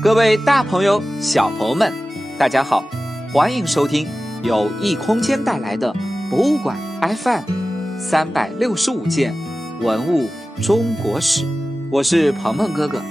各位大朋友、小朋友们，大家好，欢迎收听由异空间带来的博物馆 FM 三百六十五件文物中国史。我是鹏鹏哥哥，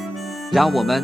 让我们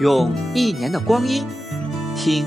用一年的光阴听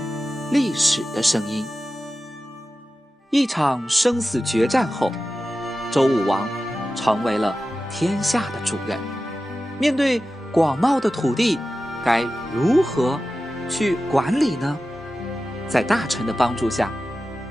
历史的声音。一场生死决战后，周武王成为了天下的主人。面对广袤的土地，该如何去管理呢？在大臣的帮助下，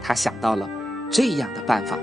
他想到了这样的办法：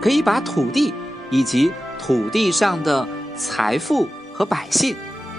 可以把土地以及土地上的财富和百姓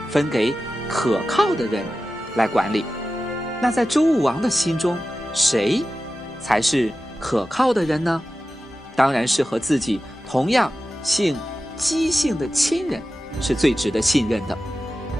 分给可靠的人来管理。那在周武王的心中，谁才是可靠的人呢？当然是和自己同样姓姬姓的亲人。是最值得信任的。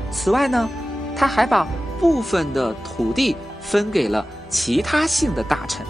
此外呢，他还把部分的土地分给了其他姓的大臣。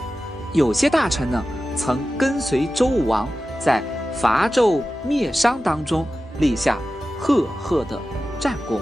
有些大臣呢，曾跟随周武王在伐纣灭商当中立下赫赫的战功。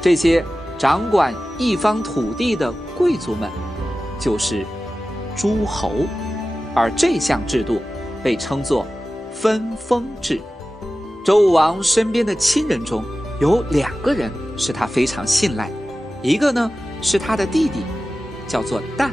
这些掌管一方土地的贵族们，就是诸侯，而这项制度被称作分封制。周武王身边的亲人中有两个人是他非常信赖，一个呢是他的弟弟，叫做旦，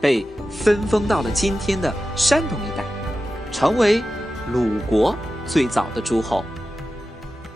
被分封到了今天的山东一带，成为鲁国最早的诸侯；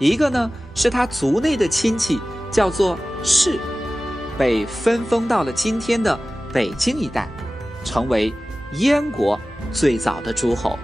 一个呢是他族内的亲戚，叫做士，被分封到了今天的北京一带，成为燕国最早的诸侯。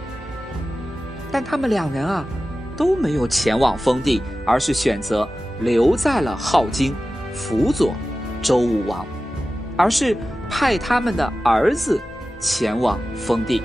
但他们两人啊。都没有前往封地，而是选择留在了镐京，辅佐周武王，而是派他们的儿子前往封地。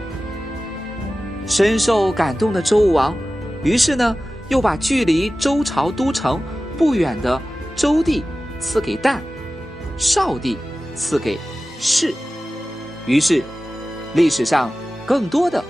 深受感动的周武王，于是呢，又把距离周朝都城不远的周地赐给旦，少地赐给士，于是历史上更多的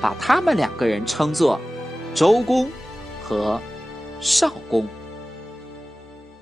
把他们两个人称作周公。和少公，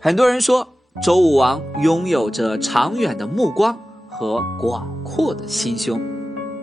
很多人说周武王拥有着长远的目光和广阔的心胸，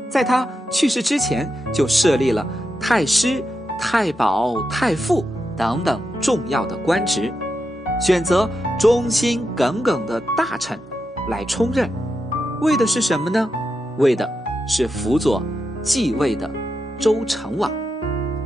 在他去世之前就设立了太师、太保、太傅等等重要的官职，选择忠心耿耿的大臣来充任，为的是什么呢？为的是辅佐继位的周成王，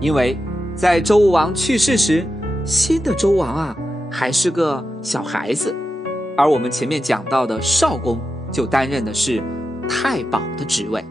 因为。在周武王去世时，新的周王啊还是个小孩子，而我们前面讲到的少公就担任的是太保的职位。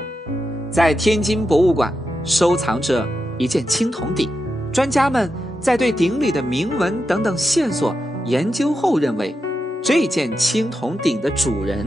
在天津博物馆收藏着一件青铜鼎，专家们在对鼎里的铭文等等线索研究后认为，这件青铜鼎的主人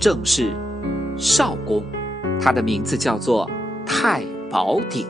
正是少公，他的名字叫做太保鼎。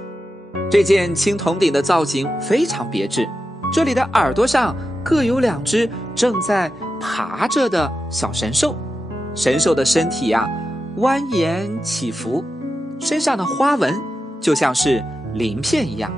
这件青铜鼎的造型非常别致，这里的耳朵上各有两只正在爬着的小神兽，神兽的身体呀蜿蜒起伏，身上的花纹就像是鳞片一样。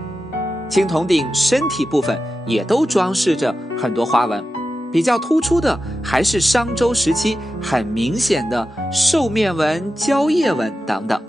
青铜鼎身体部分也都装饰着很多花纹，比较突出的还是商周时期很明显的兽面纹、蕉叶纹等等。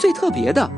最特别的，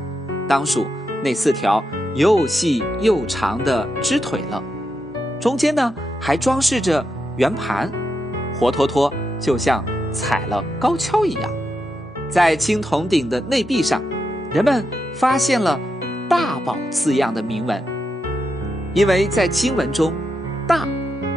当属。那四条又细又长的肢腿了，中间呢还装饰着圆盘，活脱脱就像踩了高跷一样。在青铜鼎的内壁上，人们发现了“大宝”字样的铭文，因为在经文中，“大”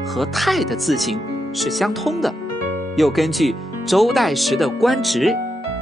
和“太”的字形是相通的，又根据周代时的官职，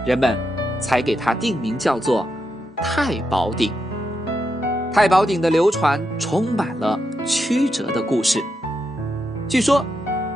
人们才给它定名叫做太保鼎。太保鼎的流传充满了曲折的故事。据说，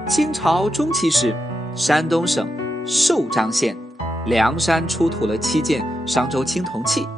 清朝中期时，山东省寿张县梁山出土了七件商周青铜器，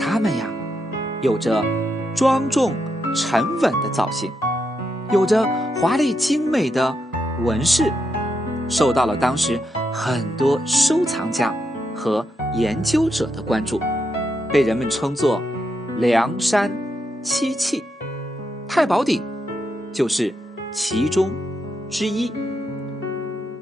它们呀，有着庄重沉稳的造型，有着华丽精美的纹饰，受到了当时很多收藏家和研究者的关注，被人们称作。梁山七器，太保鼎就是其中之一。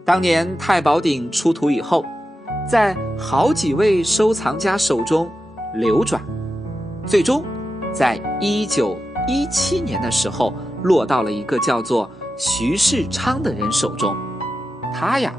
当年太保鼎出土以后，在好几位收藏家手中流转，最终在一九一七年的时候落到了一个叫做徐世昌的人手中。他呀，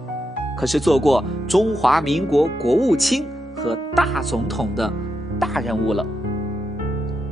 可是做过中华民国国务卿和大总统的大人物了。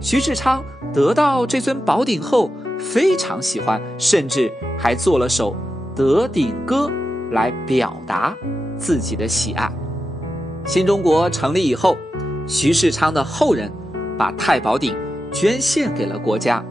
徐世昌得到这尊宝鼎后，非常喜欢，甚至还做了首《德鼎歌》。来表达自己的喜爱。新中国成立以后，徐世昌的后人把太保鼎捐献给了国家，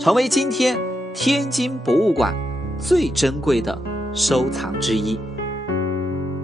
成为今天天津博物馆最珍贵的收藏之一。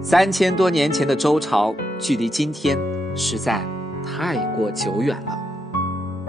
三千多年前的周朝，距离今天实在太过久远了，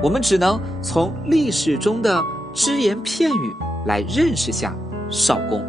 我们只能从历史中的只言片语来认识下少公。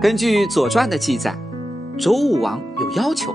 根据《左传》的记载，周武王有要求，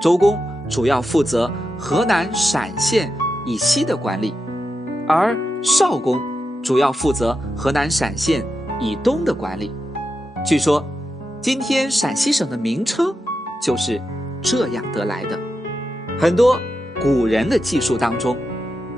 周公主要负责河南陕县以西的管理，而少公主要负责河南陕县以东的管理。据说，今天陕西省的名称就是这样得来的。很多古人的记述当中，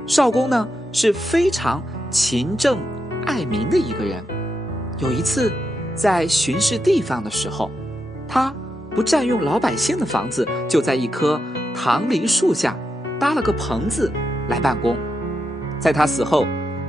少公呢是非常勤政爱民的一个人。有一次。在巡视地方的时候，他不占用老百姓的房子，就在一棵棠梨树下搭了个棚子来办公。在他死后，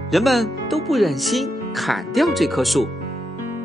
人们都不忍心砍掉这棵树，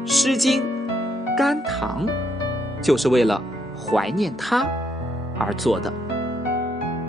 《诗经·甘棠》就是为了怀念他而做的。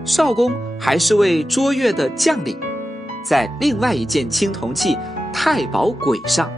少公还是位卓越的将领，在另外一件青铜器太保簋上。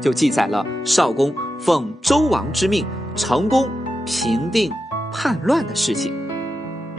就记载了少公奉周王之命成功平定叛乱的事情。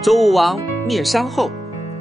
周武王灭商后，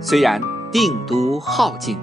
虽然定都镐京，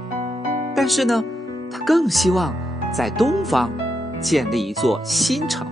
但是呢，他更希望在东方建立一座新城。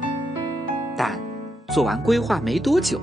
但做完规划没多久，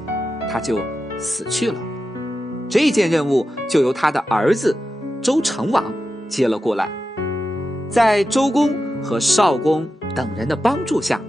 他就死去了。这件任务就由他的儿子周成王接了过来。在周公和少公。等人的帮助下，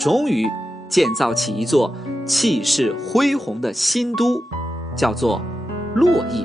终于建造起一座气势恢宏的新都，叫做洛邑。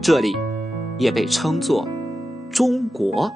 这里也被称作中国。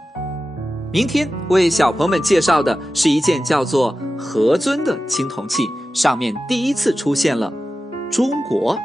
明天为小朋友们介绍的是一件叫做“何尊”的青铜器，上面第一次出现了“中国”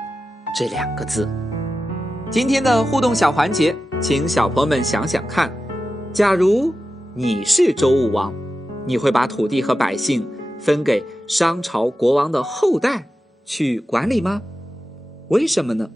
这两个字。今天的互动小环节，请小朋友们想想看：假如你是周武王。你会把土地和百姓分给商朝国王的后代去管理吗？为什么呢？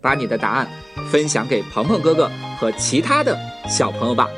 把你的答案分享给鹏鹏哥哥和其他的小朋友吧。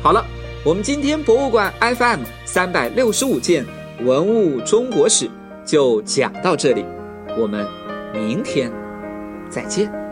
好了，我们今天博物馆 FM 三百六十五件文物中国史就讲到这里，我们明天再见。